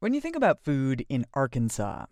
When you think about food in Arkansas,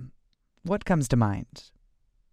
what comes to mind?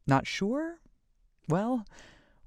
Not sure? Well,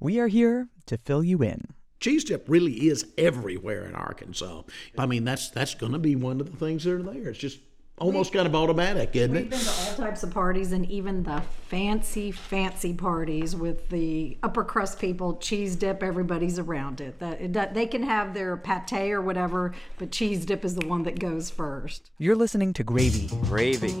we are here to fill you in. Cheese dip really is everywhere in Arkansas. I mean, that's that's going to be one of the things that are there. It's just almost kind of automatic, isn't it? We've been to all types of parties and even the fancy, fancy parties with the upper crust people, cheese dip, everybody's around it. That, they can have their pate or whatever, but cheese dip is the one that goes first. You're listening to Gravy, Gravy.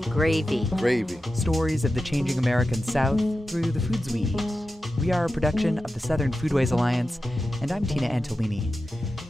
Gravy. Gravy. stories of the changing American South through the foods we eat. We are a production of the Southern Foodways Alliance, and I'm Tina Antolini.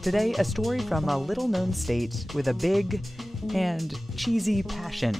Today, a story from a little known state with a big and cheesy passion.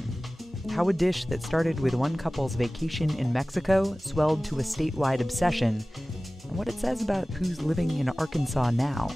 How a dish that started with one couple's vacation in Mexico swelled to a statewide obsession, and what it says about who's living in Arkansas now.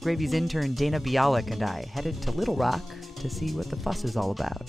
Gravy's intern Dana Bialek and I headed to Little Rock to see what the fuss is all about.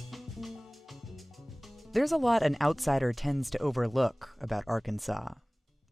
There's a lot an outsider tends to overlook about Arkansas.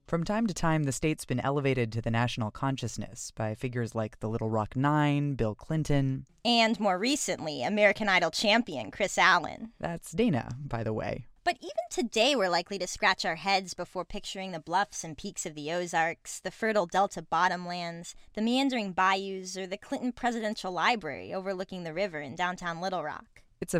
From time to time, the state's been elevated to the national consciousness by figures like the Little Rock Nine, Bill Clinton. And more recently, American Idol champion Kris Allen. That's Dana, by the way. But even today, we're likely to scratch our heads before picturing the bluffs and peaks of the Ozarks, the fertile Delta bottomlands, the meandering bayous, or the Clinton Presidential Library overlooking the river in downtown Little Rock. It's a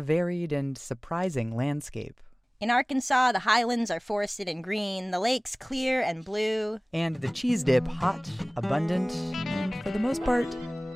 varied and surprising landscape. In Arkansas, the highlands are forested and green, the lakes clear and blue. And the cheese dip hot, abundant, and for the most part,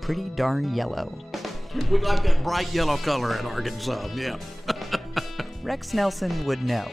pretty darn yellow. We like that bright yellow color in Arkansas. Yeah. Rex Nelson would know.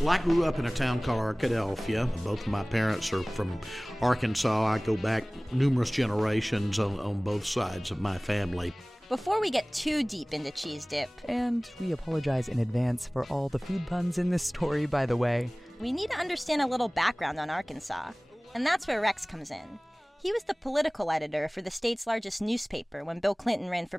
Well, I grew up in a town called Arkadelphia. Both of my parents are from Arkansas. I go back numerous generations on, on both sides of my family. Before we get too deep into cheese dip, And we apologize in advance for all the food puns in this story, by the way. we need to understand a little background on Arkansas. And that's where Rex comes in. He was the political editor for the state's largest newspaper when Bill Clinton ran for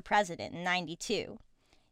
president in 92.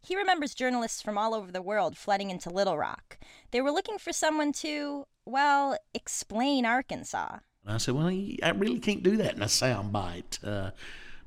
He remembers journalists from all over the world flooding into Little Rock. They were looking for someone to, well, explain Arkansas. And I said, well, I really can't do that in a soundbite uh,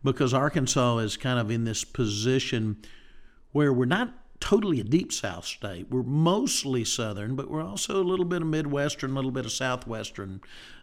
because Arkansas is kind of in this position where we're not totally a deep South state. We're mostly Southern, but we're also a little bit of Midwestern, a little bit of Southwestern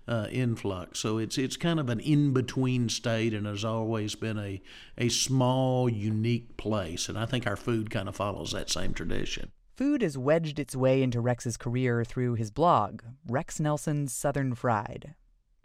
uh, influx. So it's it's kind of an in between state, and has always been a a small, unique place. And I think our food kind of follows that same tradition. Food has wedged its way into Rex's career through his blog, Rex Nelson's Southern Fried.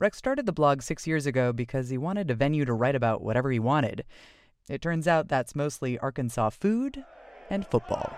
Rex started the blog six years ago because he wanted a venue to write about whatever he wanted. It turns out that's mostly Arkansas food and football.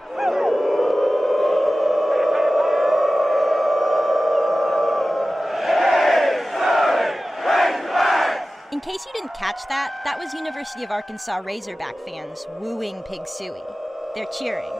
In case you didn't catch that, that was University of Arkansas Razorback fans wooing Pig Sooie. They're cheering.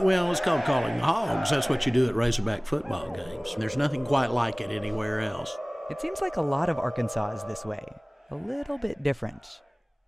Well, it's called calling the hogs. That's what you do at Razorback football games. There's nothing quite like it anywhere else. It seems like a lot of Arkansas is this way, a little bit different.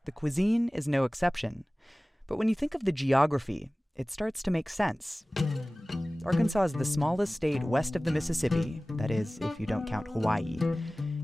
The cuisine is no exception. But when you think of the geography, it starts to make sense. Arkansas is the smallest state west of the Mississippi, that is, if you don't count Hawaii.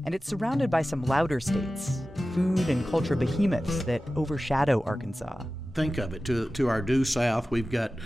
And it's surrounded by some louder states, food and culture behemoths that overshadow Arkansas. Think of it. To to our due south, we've got,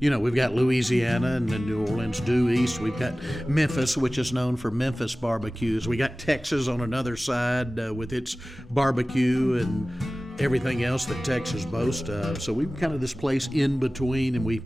you know, we've got Louisiana and then New Orleans due east. We've got Memphis, which is known for Memphis barbecues. We got Texas on another side uh, with its barbecue and everything else that Texas boasts of. So we're kind of this place in between, and we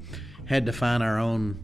had to find our own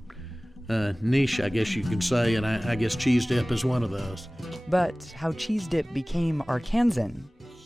uh, niche, I guess you can say. And I, I guess cheese dip is one of those. But how cheese dip became Arkansan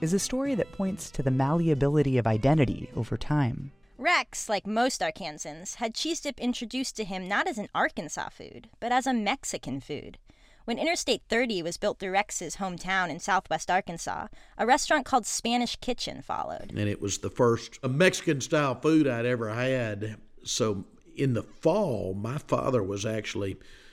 is a story that points to the malleability of identity over time. Rex, like most Arkansans, had cheese dip introduced to him not as an Arkansas food, but as a Mexican food. When Interstate 30 was built through Rex's hometown in southwest Arkansas, a restaurant called Spanish Kitchen followed. and it was the first Mexican style food I'd ever had. So in the fall, my father was actually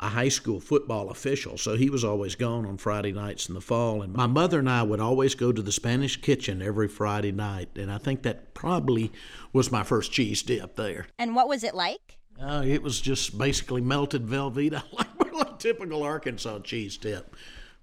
a high school football official, so he was always gone on Friday nights in the fall. And my mother and I would always go to the Spanish Kitchen every Friday night, and I think that probably was my first cheese dip there. And what was it like? Uh, it was just basically melted Velveeta, like, like typical Arkansas cheese dip.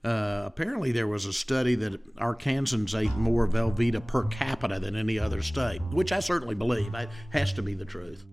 Uh, apparently, there was a study that Arkansans ate more Velveeta per capita than any other state, which I certainly believe. It has to be the truth.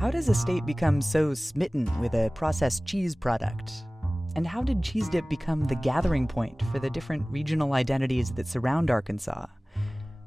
How does a state become so smitten with a processed cheese product? And how did cheese dip become the gathering point for the different regional identities that surround Arkansas?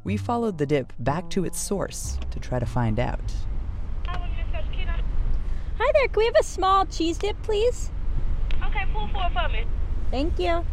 We followed the dip back to its source to try to find out. Hi there, can we have a small cheese dip, please? Okay, pull four for me. Thank you.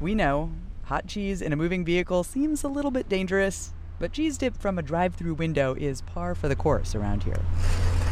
We know hot cheese in a moving vehicle seems a little bit dangerous, but cheese dip from a drive through window is par for the course around here.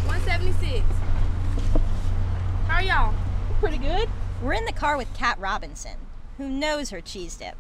176. How are y'all? Pretty good. We're in the car with Kat Robinson, who knows her cheese dip.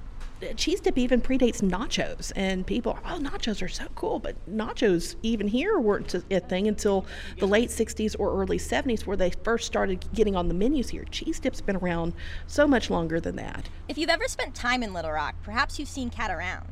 cheese dip even predates nachos, and people, oh, nachos are so cool, but nachos even here weren't a thing until the late 60s or early 70s, where they first started getting on the menus here. Cheese dip's been around so much longer than that. If you've ever spent time in Little Rock, perhaps you've seen Kat around.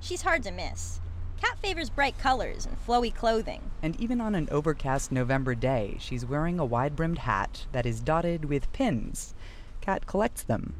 She's hard to miss. Kat favors bright colors and flowy clothing. And even on an overcast November day, she's wearing a wide brimmed hat that is dotted with pins. Kat collects them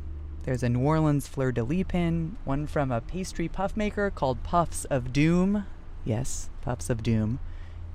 there's a New Orleans fleur de lis pin, one from a pastry puff maker called Puffs of Doom. Yes, Puffs of Doom.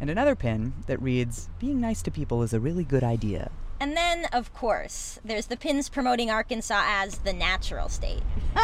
And another pin that reads, Being nice to people is a really good idea. And then, of course, there's the pins promoting Arkansas as the natural state.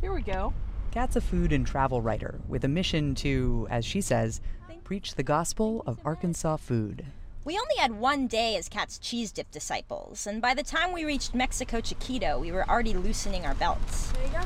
Here we go. Kat's a food and travel writer with a mission to, as she says, preach the gospel of Arkansas food. We only had one day as Kat's cheese dip disciples, and by the time we reached Mexico Chiquito, we were already loosening our belts. There you go.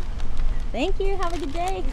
Thank you. Have a good day.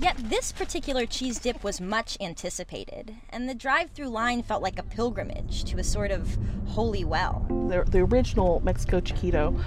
Yet this particular cheese dip was much anticipated, and the drive through line felt like a pilgrimage to a sort of holy well. The, the original Mexico Chiquito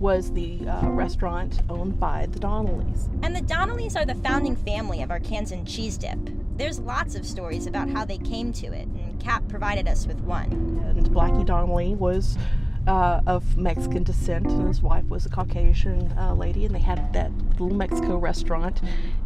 was the uh, restaurant owned by the Donnellys. And the Donnellys are the founding family of our Arkansan cheese dip. There's lots of stories about how they came to it, and Kat provided us with one. And Blackie Donnelly was uh, of Mexican descent, and his wife was a Caucasian uh, lady, and they had that little Mexico restaurant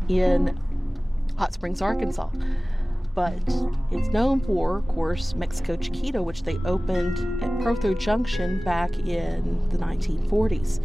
in Hot Springs, Arkansas. But it's known for, of course, Mexico Chiquito, which they opened at Protho Junction back in the 1940s.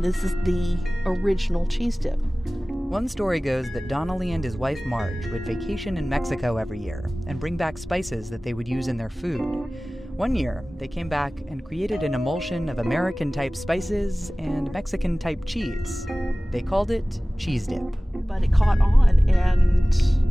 This is the original cheese dip. One story goes that Donnelly and his wife Marge would vacation in Mexico every year and bring back spices that they would use in their food. One year, they came back and created an emulsion of American type spices and Mexican type cheese. They called it cheese dip. But it caught on, and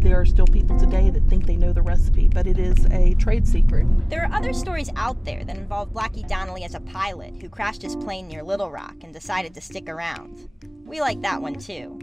there are still people today that think they know the recipe, but it is a trade secret. There are other stories out there that involve Blackie Donnelly as a pilot who crashed his plane near Little Rock and decided to stick around. We like that one too.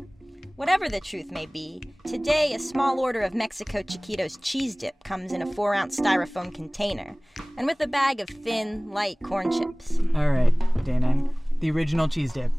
Whatever the truth may be, today a small order of Mexico Chiquito's cheese dip comes in a 4 ounce styrofoam container, and with a bag of thin, light corn chips. All right, Dana, the original cheese dip.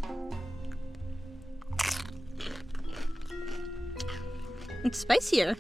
It's spicier.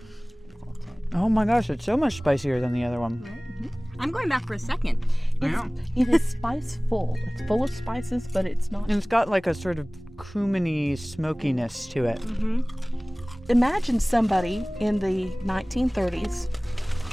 Oh my gosh, it's so much spicier than the other one. Mm-hmm. I'm going back for a second. Yeah. It is spiceful. It's full of spices, but it's not. And it's got like a sort of cuminy smokiness to it. Mm-hmm. Imagine somebody in the 1930s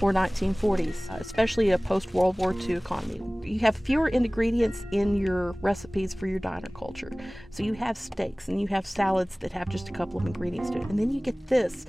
or 1940s, uh, especially a post World War II economy. You have fewer ingredients in your recipes for your diner culture. So you have steaks and you have salads that have just a couple of ingredients to it. And then you get this,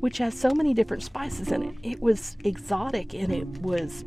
which has so many different spices in it. It was exotic and it was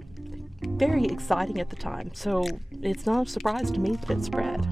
very exciting at the time. So it's not a surprise to me that it spread.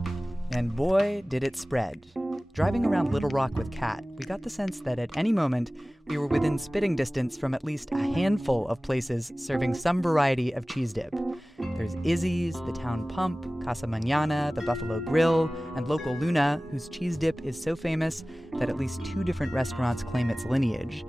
And boy, did it spread. Driving around Little Rock with Kat, we got the sense that at any moment we were within spitting distance from at least a handful of places serving some variety of cheese dip. There's Izzy's, the Town Pump, Casa Manana, the Buffalo Grill, and local Luna, whose cheese dip is so famous that at least two different restaurants claim its lineage.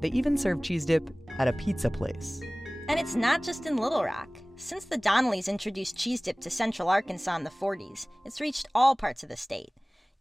They even serve cheese dip at a pizza place. And it's not just in Little Rock. Since the Donnellys introduced cheese dip to central Arkansas in the 40s, it's reached all parts of the state.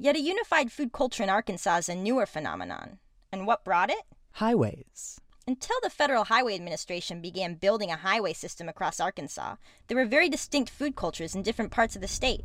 Yet a unified food culture in Arkansas is a newer phenomenon. And what brought it? Highways. Until the Federal Highway Administration began building a highway system across Arkansas, there were very distinct food cultures in different parts of the state.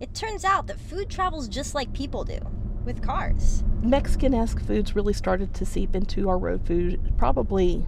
It turns out that food travels just like people do, with cars. Mexican esque foods really started to seep into our road food probably,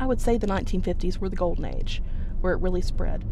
I would say, the 1950s were the golden age where it really spread.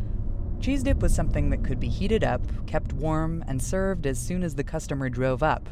Cheese dip was something that could be heated up, kept warm, and served as soon as the customer drove up.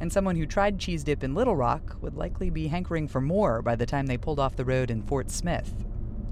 And someone who tried cheese dip in Little Rock would likely be hankering for more by the time they pulled off the road in Fort Smith.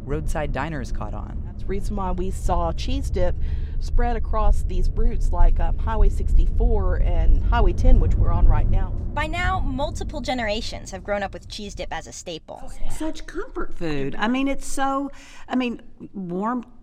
Roadside diners caught on. That's the reason why we saw cheese dip spread across these routes like um, Highway 64 and Highway 10, which we're on right now. By now, multiple generations have grown up with cheese dip as a staple. Such comfort food. I mean, it's so, I mean, warm s-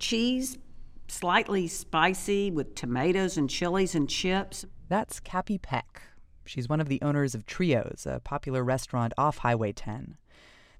cheese, slightly spicy with tomatoes and chilies and chips. That's Capi Peck. She's one of the owners of Trios, a popular restaurant off Highway 10.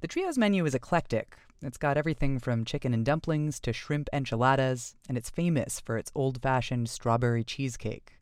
The Trios menu is eclectic. It's got everything from chicken and dumplings to shrimp enchiladas, and it's famous for its old fashioned strawberry cheesecake.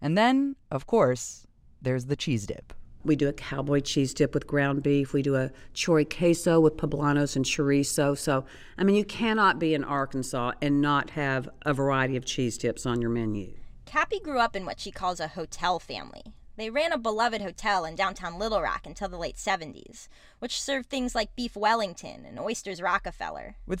And then, of course, there's the cheese dip. We do a cowboy cheese dip with ground beef. We do a chori queso with poblanos and chorizo. So, I mean, you cannot be in Arkansas and not have a variety of cheese dips on your menu. Capi grew up in what she calls a hotel family. They ran a beloved hotel in downtown Little Rock until the late 70s, which served things like beef Wellington and oysters Rockefeller. With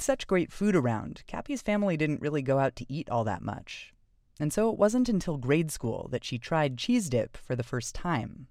such great food around, Capi's family didn't really go out to eat all that much. And so it wasn't until grade school that she tried cheese dip for the first time.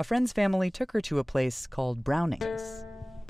A friend's family took her to a place called Browning's.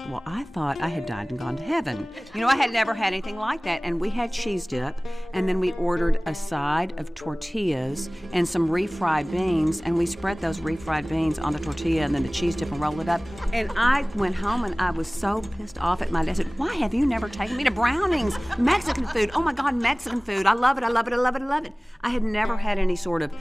Well, I thought I had died and gone to heaven. You know, I had never had anything like that. And we had cheese dip, and then we ordered a side of tortillas and some refried beans, and we spread those refried beans on the tortilla and then the cheese dip and rolled it up. And I went home and I was so pissed off at my dad. I said, Why have you never taken me to Browning's? Mexican food. Oh my God, Mexican food. I love it. I love it. I love it. I love it. I had never had any sort of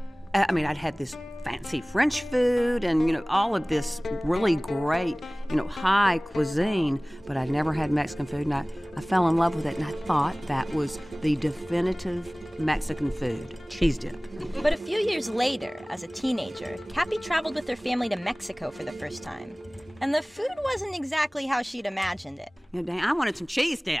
uh, I mean, I'd had this fancy French food and, you know, all of this really great, you know, high cuisine, but I'd never had Mexican food. And I, I fell in love with it and I thought that was the definitive Mexican food cheese dip. But a few years later, as a teenager, Capi traveled with her family to Mexico for the first time. And the food wasn't exactly how she'd imagined it. You know, dang, I wanted some cheese dip.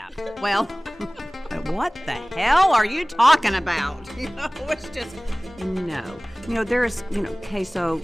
Well, what the hell are you talking about? You know, it's just no. You know, there's you know queso,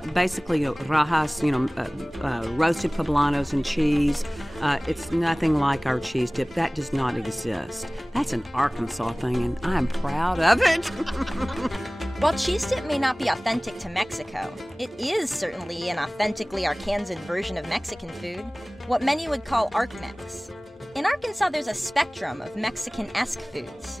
basically you know, rajas, you know, uh, uh, roasted poblanos and cheese. Uh, it's nothing like our cheese dip. That does not exist. That's an Arkansas thing, and I'm proud of it. While cheese dip may not be authentic to Mexico, it is certainly an authentically Arkansan version of Mexican food, what many would call Ark-Mex. In Arkansas, there's a spectrum of Mexican esque foods,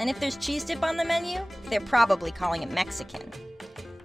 and if there's cheese dip on the menu, they're probably calling it Mexican.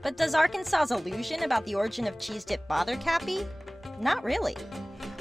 But does Arkansas's illusion about the origin of cheese dip bother Capi? Not really.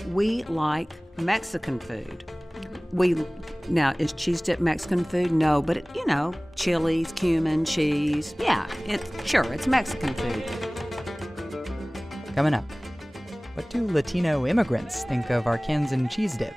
we like Mexican food. We now is cheese dip Mexican food? No, but it, you know, chilies, cumin, cheese. Yeah, it's sure it's Mexican food. Coming up, what do Latino immigrants think of Arkansan cheese dip?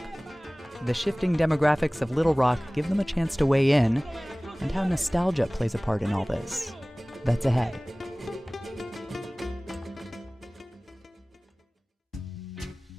The shifting demographics of Little Rock give them a chance to weigh in, and how nostalgia plays a part in all this. That's ahead.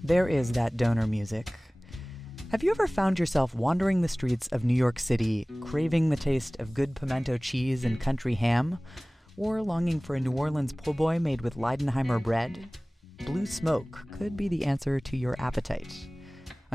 There is that donor music. Have you ever found yourself wandering the streets of New York City, craving the taste of good pimento cheese and country ham? Or longing for a New Orleans po' boy made with Leidenheimer bread? Blue Smoke could be the answer to your appetite.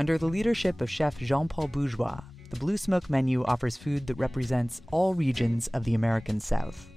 Under the leadership of chef Jean Paul Bourgeois, the Blue Smoke menu offers food that represents all regions of the American South.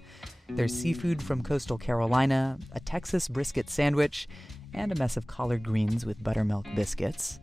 There's seafood from coastal Carolina, a Texas brisket sandwich, and a mess of collard greens with buttermilk biscuits.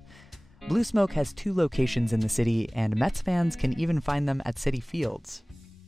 Blue Smoke has two locations in the city, and Mets fans can even find them at Citi Fields.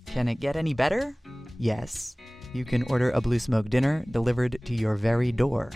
Can it get any better? Yes. You can order a Blue Smoke dinner delivered to your very door.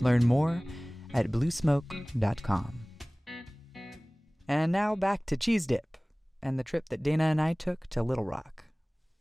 Learn more at bluesmoke.com. And now back to Cheese Dip and the trip that Dana and I took to Little Rock.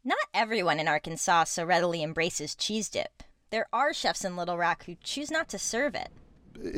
Not everyone in Arkansas so readily embraces cheese dip. There are chefs in Little Rock who choose not to serve it.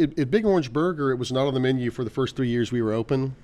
At, at Big Orange Burger, it was not on the menu for the first three years we were open.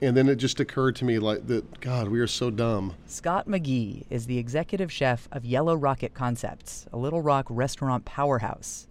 And then it just occurred to me like that, God, we are so dumb. Scott McGehee is the executive chef of Yellow Rocket Concepts, a Little Rock restaurant powerhouse.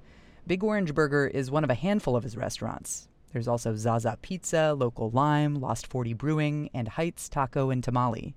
Big Orange Burger is one of a handful of his restaurants. There's also Zaza Pizza, Local Lime, Lost 40 Brewing, and Heights Taco and Tamale.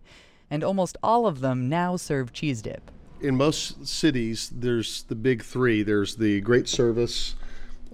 And almost all of them now serve cheese dip. In most cities, there's the big three there's the great service,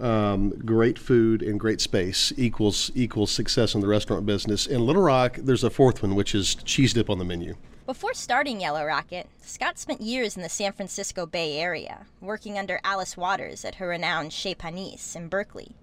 um, great food and great space equals equals success in the restaurant business. In Little Rock, there's a fourth one, which is cheese dip on the menu. Before starting Yellow Rocket, Scott spent years in the San Francisco Bay Area, working under Alice Waters at her renowned Chez Panisse in Berkeley.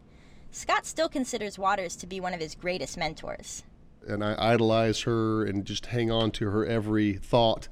Scott still considers Waters to be one of his greatest mentors. And I idolize her and just hang on to her every thought.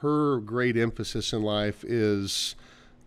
Her great emphasis in life is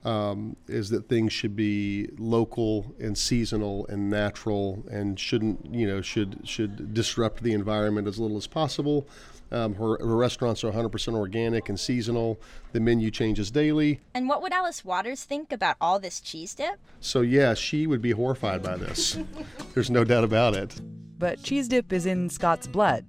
um, is that things should be local and seasonal and natural and shouldn't you know should should disrupt the environment as little as possible. Um, her, her restaurants are 100% organic and seasonal. The menu changes daily. And what would Alice Waters think about all this cheese dip? So, yeah, she would be horrified by this. There's no doubt about it. But cheese dip is in Scott's blood.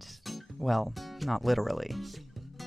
Well, not literally.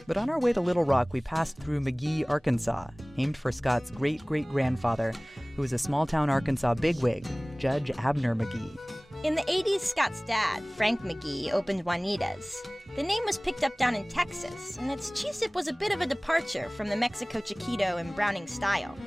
But on our way to Little Rock, we passed through McGehee, Arkansas, named for Scott's great great grandfather, who was a small town Arkansas bigwig, Judge Abner McGehee. In the 80s, Scott's dad, Frank McGehee, opened Juanita's. The name was picked up down in Texas, and its cheese dip was a bit of a departure from the Mexico Chiquito and Browning style.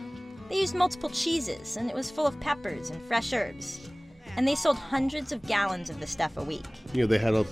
They used multiple cheeses, and it was full of peppers and fresh herbs. And they sold hundreds of gallons of the stuff a week. You know, they had a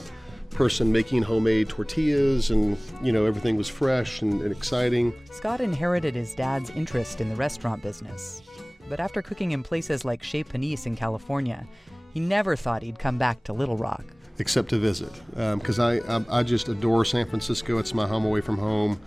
person making homemade tortillas, and, you know, everything was fresh and, and exciting. Scott inherited his dad's interest in the restaurant business. But after cooking in places like Chez Panisse in California, he never thought he'd come back to Little Rock. Except to visit, because um, I, I, I just adore San Francisco. It's my home away from home.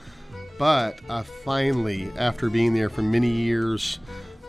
But I finally, after being there for many years,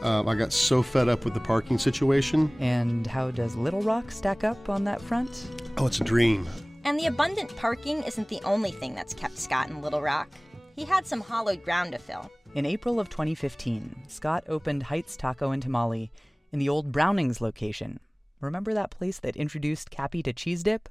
uh, I got so fed up with the parking situation. And how does Little Rock stack up on that front? Oh, it's a dream. And the abundant parking isn't the only thing that's kept Scott in Little Rock. He had some hollowed ground to fill. In April of 2015, Scott opened Heights Taco and Tamale in the old Brownings location. Remember that place that introduced Capi to cheese dip?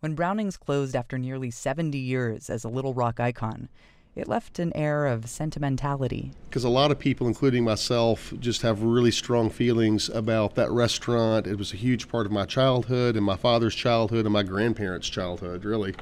When Brownings closed after nearly 70 years as a Little Rock icon, it left an air of sentimentality. Because a lot of people, including myself, just have really strong feelings about that restaurant. It was a huge part of my childhood and my father's childhood and my grandparents' childhood, really.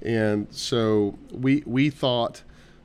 And so we we thought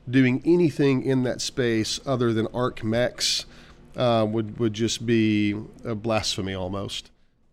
doing anything in that space other than Ark Mex uh, would would just be a blasphemy almost.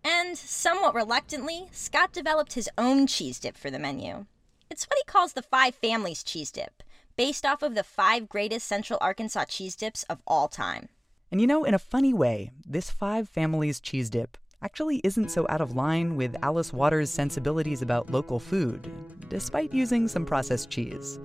And somewhat reluctantly, Scott developed his own cheese dip for the menu. It's what he calls the Five Families cheese dip, based off of the five greatest Central Arkansas cheese dips of all time. And you know, in a funny way, this Five Families cheese dip actually isn't so out of line with Alice Waters' sensibilities about local food, despite using some processed cheese.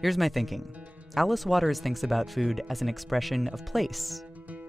Here's my thinking Alice Waters thinks about food as an expression of place.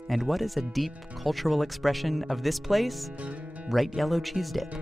And what is a deep cultural expression of this place? Bright yellow cheese dip.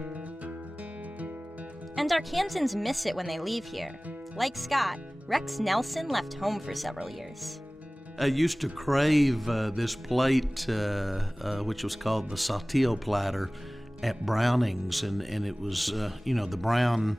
And our Arkansans miss it when they leave here. Like Scott, Rex Nelson left home for several years. I used to crave uh, this plate, uh, uh, which was called the Saltillo platter, at Browning's, and, and it was, uh, you know, the brown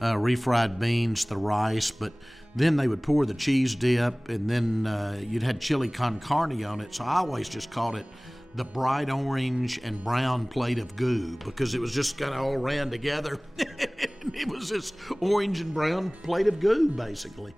uh, refried beans, the rice, but then they would pour the cheese dip, and then uh, you'd had chili con carne on it. So I always just called it the bright orange and brown plate of goo because it was just kind of all ran together. it was this orange and brown plate of goo, basically.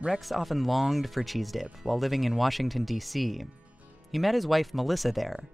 Rex often longed for cheese dip while living in Washington, D.C. He met his wife Melissa there.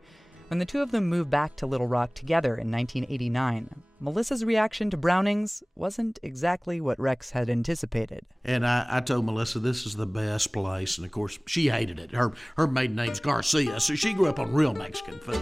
When the two of them moved back to Little Rock together in 1989, Melissa's reaction to Brownings wasn't exactly what Rex had anticipated. And I, I told Melissa this is the best place, and of course she hated it. Her her maiden name's Garcia, so she grew up on real Mexican food.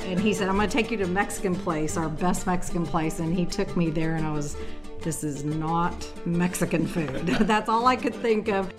And he said, "I'm going to take you to Mexican place, our best Mexican place." And he took me there, and I was, "This is not Mexican food." That's all I could think of.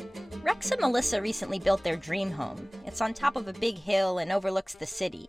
Rex and Melissa recently built their dream home. It's on top of a big hill and overlooks the city.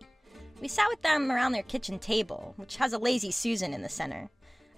We sat with them around their kitchen table, which has a lazy Susan in the center.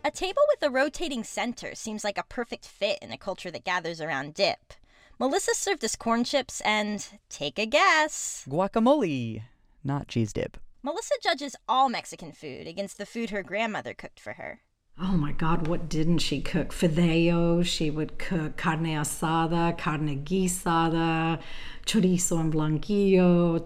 A table with a rotating center seems like a perfect fit in a culture that gathers around dip. Melissa served us corn chips and, take a guess, Guacamole, not cheese dip. Melissa judges all Mexican food against the food her grandmother cooked for her. Oh my God, what didn't she cook? Fideo, she would cook carne asada, carne guisada, chorizo en blanquillo,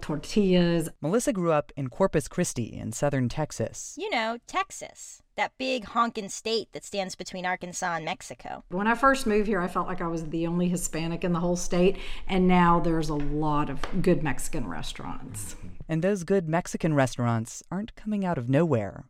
tortillas. Melissa grew up in Corpus Christi in southern Texas. You know, Texas, that big honkin' state that stands between Arkansas and Mexico. When I first moved here, I felt like I was the only Hispanic in the whole state, and now there's a lot of good Mexican restaurants. And those good Mexican restaurants aren't coming out of nowhere.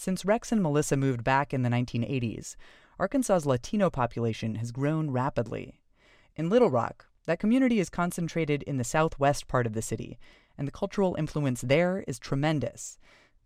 Since Rex and Melissa moved back in the 1980s, Arkansas's Latino population has grown rapidly. In Little Rock, that community is concentrated in the southwest part of the city, and the cultural influence there is tremendous.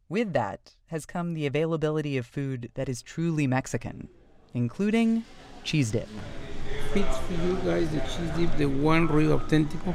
With that has come the availability of food that is truly Mexican, including cheese dip. Fits for you guys the cheese dip, the one real authentico,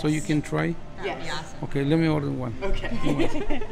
so you can try. Yes. Okay, let me order one. Okay.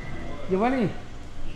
Giovanni,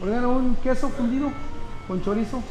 ordena un queso fundido con chorizo.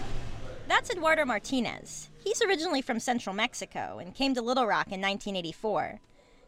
That's Eduardo Martinez. He's originally from central Mexico and came to Little Rock in 1984.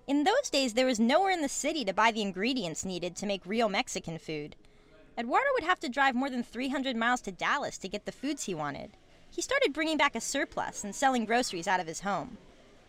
In those days, there was nowhere in the city to buy the ingredients needed to make real Mexican food. Eduardo would have to drive more than 300 miles to Dallas to get the foods he wanted. He started bringing back a surplus and selling groceries out of his home.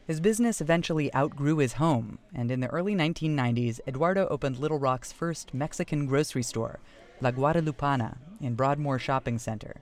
His business eventually outgrew his home, and in the early 1990s, Eduardo opened Little Rock's first Mexican grocery store, La Guadalupana, in Broadmoor Shopping Center.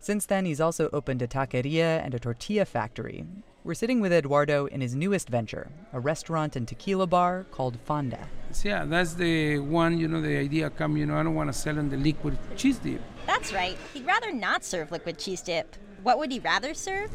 Since then, he's also opened a taqueria and a tortilla factory. We're sitting with Eduardo in his newest venture, a restaurant and tequila bar called Fonda. Yeah, that's the one, you know, the idea come, you know, I don't want to sell in the liquid cheese dip. That's right, he'd rather not serve liquid cheese dip. What would he rather serve?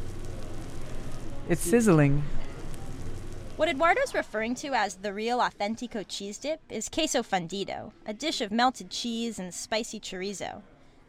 It's sizzling. What Eduardo's referring to as the real authentico cheese dip is queso fundido, a dish of melted cheese and spicy chorizo.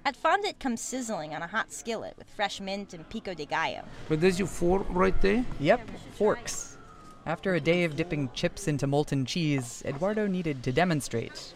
At Fonda, it comes sizzling on a hot skillet with fresh mint and pico de gallo. But there's your fork right there. Yep, forks. After a day of dipping chips into molten cheese, Eduardo needed to demonstrate.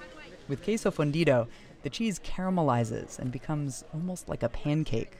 With queso fundido, the cheese caramelizes and becomes almost like a pancake.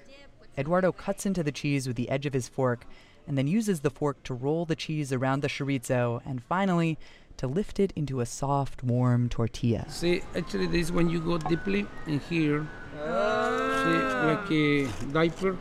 Eduardo cuts into the cheese with the edge of his fork and then uses the fork to roll the cheese around the chorizo and finally to lift it into a soft, warm tortilla. See, actually, this is when you go deeply in here. See, like a diaper.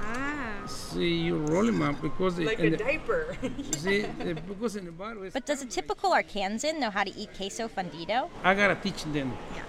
Ah. See, you roll them up because Like in a diaper. See, because in the bottom But does a typical Arkansan know how to eat queso fundido? I gotta teach them. Yeah.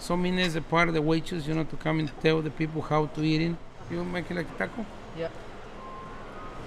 So mean is a part of the waitress, you know, to come and tell the people how to eat it. You make it like a taco? yep.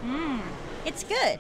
Mmm, it's good.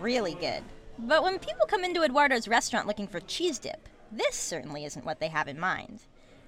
Really good. But when people come into Eduardo's restaurant looking for cheese dip, this certainly isn't what they have in mind.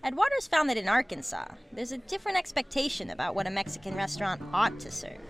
Eduardo's found that in Arkansas, there's a different expectation about what a Mexican restaurant ought to serve.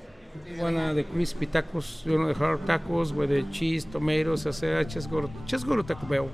One of the crispy tacos, you know, the hard tacos with the cheese, tomatoes. I say, I just go to just go to Taco Bell.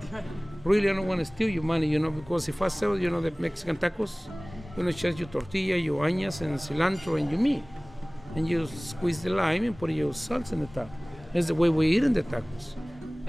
Really, I don't want to steal your money, you know, because if I sell, you know, the Mexican tacos, you know, just your tortilla, your onions, and cilantro, and your meat, and you squeeze the lime and put your salts in the taco. That's the way we eat in the tacos.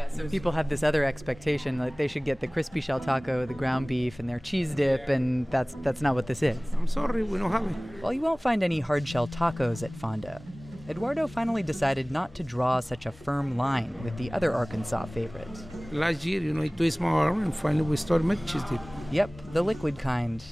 So people have this other expectation that they should get the crispy shell taco, the ground beef, and their cheese dip, and that's that's not what this is. I'm sorry, we don't have it. Well, you won't find any hard shell tacos at Fonda, Eduardo finally decided not to draw such a firm line with the other Arkansas favorites. Last year, you know, it twisted my arm, and finally we started making cheese dip. Yep, the liquid kind.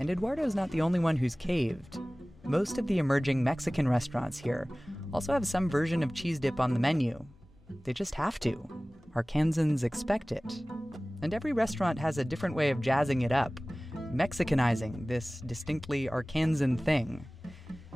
And Eduardo's not the only one who's caved. Most of the emerging Mexican restaurants here also have some version of cheese dip on the menu. They just have to. Arkansans expect it. And every restaurant has a different way of jazzing it up, Mexicanizing this distinctly Arkansan thing.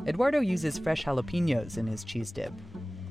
Eduardo uses fresh jalapenos in his cheese dip.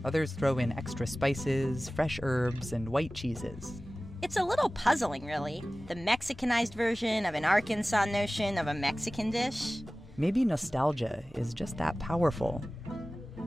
Others throw in extra spices, fresh herbs, and white cheeses. It's a little puzzling, really. The Mexicanized version of an Arkansas notion of a Mexican dish. Maybe nostalgia is just that powerful.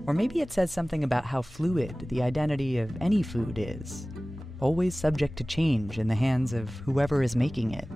Or maybe it says something about how fluid the identity of any food is, always subject to change in the hands of whoever is making it.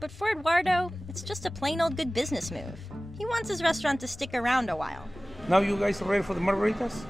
But for Eduardo, it's just a plain old good business move. He wants his restaurant to stick around a while. Now you guys are ready for the margaritas?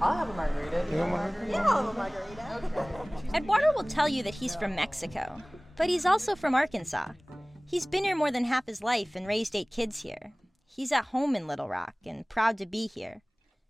I'll have a margarita. You want margarita? Eduardo will tell you that he's from Mexico, but he's also from Arkansas. He's been here more than half his life and raised eight kids here. He's at home in Little Rock and proud to be here.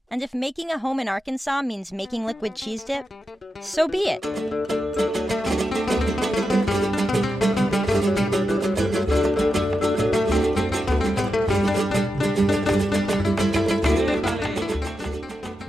And if making a home in Arkansas means making liquid cheese dip, so be it.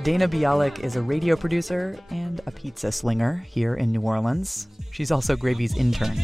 Dana Bialek is a radio producer and a pizza slinger here in New Orleans. She's also Gravy's intern.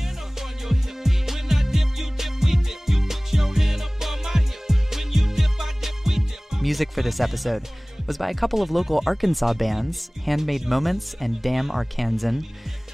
Music for this episode was by a couple of local Arkansas bands, Handmade Moments and Damn Arkansan.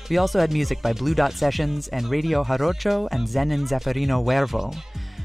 We also had music by Blue Dot Sessions and Radio Jarocho and Zenon Zeffirino Huervo.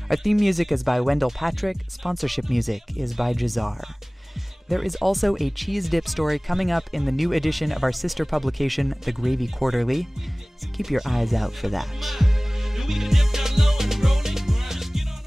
Our theme music is by Wendell Patrick. Sponsorship music is by Jazar. There is also a cheese dip story coming up in the new edition of our sister publication, The Gravy Quarterly. So keep your eyes out for that.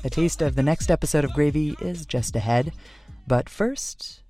A taste of the next episode of Gravy is just ahead. But first,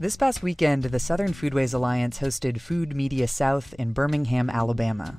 this past weekend, the Southern Foodways Alliance hosted Food Media South in Birmingham, Alabama.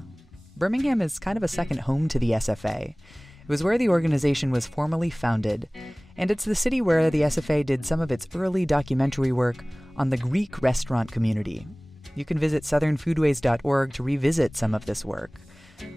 Birmingham is kind of a second home to the SFA. It was where the organization was formally founded, and it's the city where the SFA did some of its early documentary work on the Greek restaurant community. You can visit southernfoodways.org to revisit some of this work.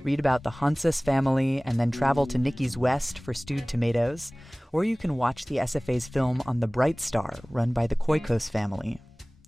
Read about the Hontzas family and then travel to Niki's West for stewed tomatoes, or you can watch the SFA's film on the Bright Star, run by the Koikos family.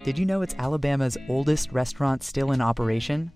Did you know it's Alabama's oldest restaurant still in operation?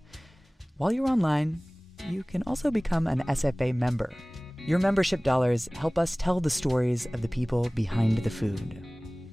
While you're online, you can also become an SFA member. Your membership dollars help us tell the stories of the people behind the food.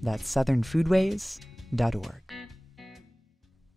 That's southernfoodways.org.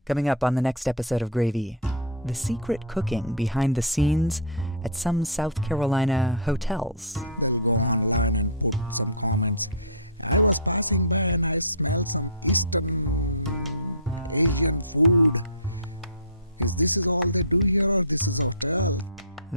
Coming up on the next episode of Gravy, the secret cooking behind the scenes at some South Carolina hotels.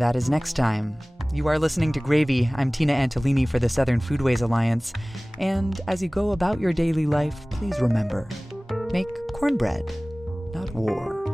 That is next time. You are listening to Gravy. I'm Tina Antolini for the Southern Foodways Alliance. And as you go about your daily life, please remember make cornbread, not war.